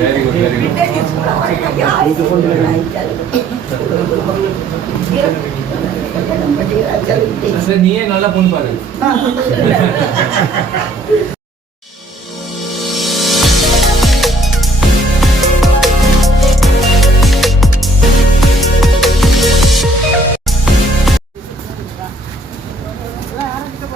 Very good very good sir நீயே நல்லா பொண்ணு பாரு.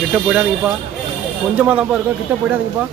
கிட்ட போயிடாதீங்கப்பா. கொஞ்சமாக தான்ப்பா இருக்கும். கிட்ட போயிடாதீங்கப்பா.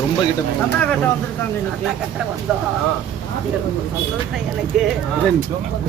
ரொம்ப கிட்ட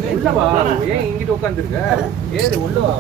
உள்ள வா ஏன் இங்கிட்ட உட்காந்துருக்க ஏறு உள்ள வா.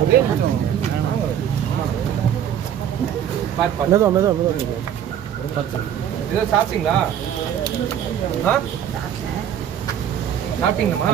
ஒரே நிமிஷம். மெதுவா மெதுவா மெதுவா. ஏதோ சாப்பிட்டீங்களா? ஆ? சாப்பிட்டீங்கம்மா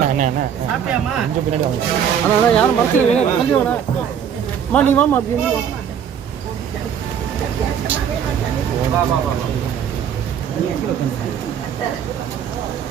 கொஞ்சம் பின்னாடி வாங்க. அண்ணா அண்ணா யாரும் அம்மா நீ வாமா அப்படி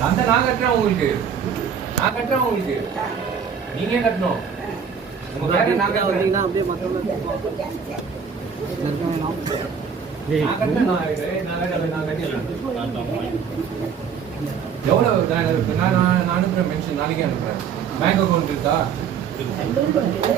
அந்த நான் கட்டுறேன் உங்களுக்கு. நான் கட்டுறேன் உங்களுக்கு. நீங்க கட்டணும். உங்க பேரை நான் கட்டுறேன். நான் நான் கட்டுறேன், நான் கட்டிடுறேன். நான் நான் நான் நான் அனுப்புறேன் மென்ஷன் நாளைக்கே அனுப்புறேன். பேங்க் அக்கௌண்ட் இருக்கா.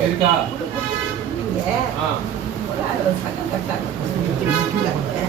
இருக்கா. ஆ.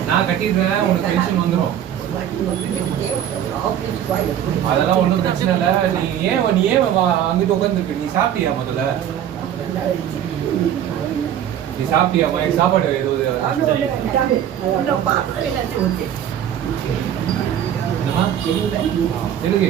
நான் கட்டிடுறேன் உனக்கு பென்ஷன் வந்துடும் அதெல்லாம் ஒன்றும் பிரச்சனை இல்லை. நீ ஏன் நீ ஏன் அங்கிட்டு உட்காந்துருக்கு நீ சாப்பிட்டியா முதல்ல? நீ சாப்பிட்டியா? எனக்கு சாப்பாடு எதுவும் என்னம்மா? Telugu.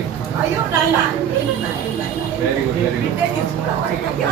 Very good very good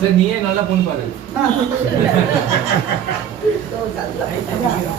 sir நீயே நல்லா பொண்ணு பாரு.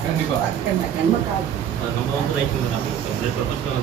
கண்டிப்பா. நம்ம வந்து ரைட் நம்ம ப்ரொஃபஷனல்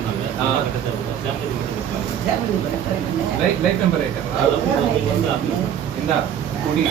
இந்தா குடி.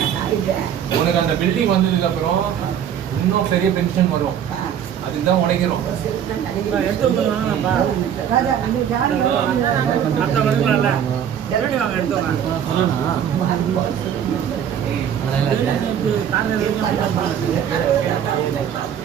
உனக்கு அந்த பில்டிங் வந்ததுக்கு அப்புறம் இன்னும் பெரிய பென்ஷன் வரும். அதுக்கு தான் உடைக்கிறோம்.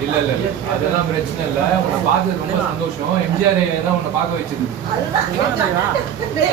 இல்ல இல்ல இல்ல. அதெல்லாம் பிரச்சனை இல்ல. உன்னை பார்த்தது ரொம்ப சந்தோஷம். எம்ஜிஆர் தான் உன்னை பார்க்க வச்சது.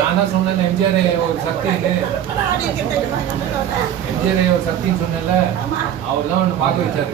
நான் தான் சொன்னேன் எம்ஜிஆர் ஒரு சக்தி. ஒரு சக்தின்னு சொன்னேன்ல அவர் தான் உன்னை பார்க்க வச்சாரு.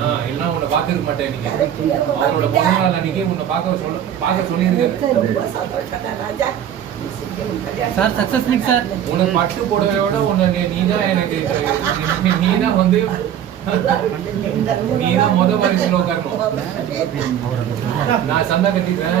ஆ இல்லைன்னா உன்னை பார்த்துருக்க மாட்டேன் நீங்க. அவரோட பிறந்த நாள் அன்னைக்கு உன்னை பார்க்க சொல்ல பார்க்க சொல்லியிருக்காரு. Sir success meet sir. உனக்கு பட்டு புடவையோட உன்னை நீ தான் எனக்கு நீ தான் வந்து நீ தான் முத வரிசையில் உட்காரணும். நான் சந்தா கட்டிடுறேன்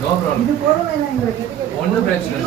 நோ ப்ராப்ளம் ஒன்றும் பிரச்சனை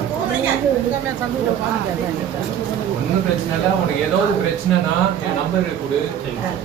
ஒன்றும் பிரச்சனை இல்லை. உனக்கு ஏதாவது பிரச்சனைனா என் நம்பர் கொடு.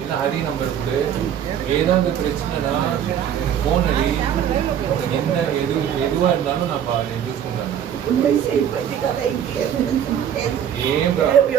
இல்லை ஹரி நம்பர் கொடு. ஏதாவது பிரச்சனைனா ஃபோன் அடி. உனக்கு என்ன எது எதுவாக இருந்தாலும் நான் பா யூஸ் பண்ணுறேன் ஏன் ப்ராப்ளம்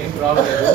ஏன் ப்ராப்ளம் ஏதோ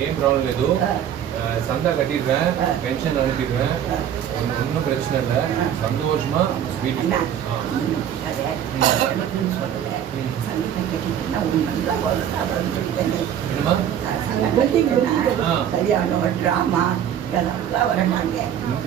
ஏன் ப்ராப்ளம் ஏதோ சந்தா கட்டிடுறேன் பென்ஷன் அனுப்பிடுறேன். ஒன்றும் ஒன்றும் பிரச்சனை இல்லை. சந்தோஷமா வீட்டுக்கு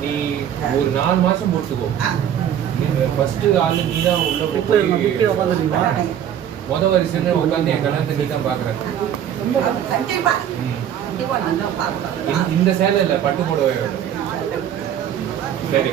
நீ ஒரு நாலு மாசம் போட்டுக்கோ ஃபர்ஸ்ட் ஆளு நீ தான் உள்ள முப்பது போய் உட்காந்துருக்கீங்களா முத வரிசையில் உட்காந்து என் கல்யாணத்தை நீ தான் பார்க்குறேன் கண்டிப்பா கண்டிப்பா நல்லா பார்க்கலாம் இந்த சேலை இல்லை பட்டு புடவையோட சரி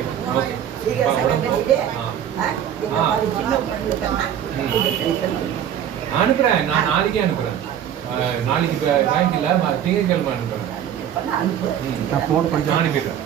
ஓகே அனுப்புறேன் நான் நாளைக்கே அனுப்புறேன். நாளைக்கு பேங்க் இல்ல திங்கட்கிழமை அனுப்புறேன். நான் பண்ணி நான் அனுப்பிடுறேன்.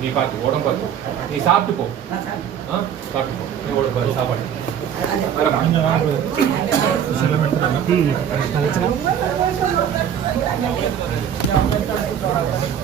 நீ பார்த்து உடம்பு பார்த்து. நீ சாப்பிட்டு போ. சாப்பிட்டு போ. நீ உடம்பு சாப்பாடு. வரேன்.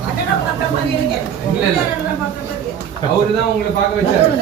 அண்ணனை பார்த்த மாதிரி இருக்கு. இல்ல, இல்ல. அண்ணனை பார்த்த மாதிரி இருக்கு. அவரு தான் உங்களை பார்க்க வச்சாரு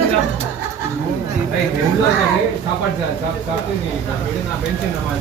சாப்பாடு சாப்பிட்டு நீ நான் பென்ஷன் நம்ம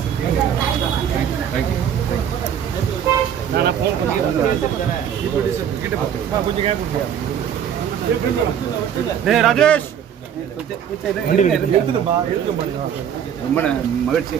தேங்க்யூ நான் ஃபோன் பண்ணி கொஞ்சம் கேட்க ராஜேஷ் ரொம்ப மகிழ்ச்சி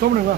சோமனுங்களா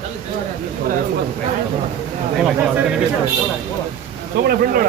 சோமனை ஃப்ரெண்டோட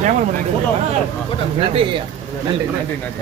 கேமரா நன்றி நன்றி நன்றி நன்றி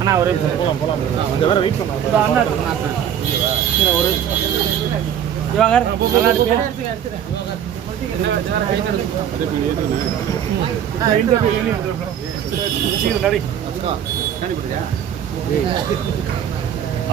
அண்ணா போலாம் போலாம் கொஞ்சம் வேற வெயிட் அண்ணா ஒரு நல்லா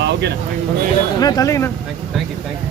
ஓகேண்ணா. அண்ணா, தேங்க்யூ தேங்க்யூ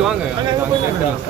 வாங்க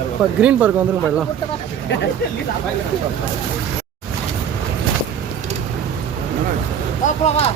இப்போ கிரீன் பார்க் வந்துருங்க போயிடலாம் வாடா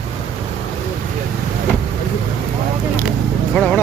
வாடா.